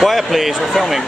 Quiet please, we're filming.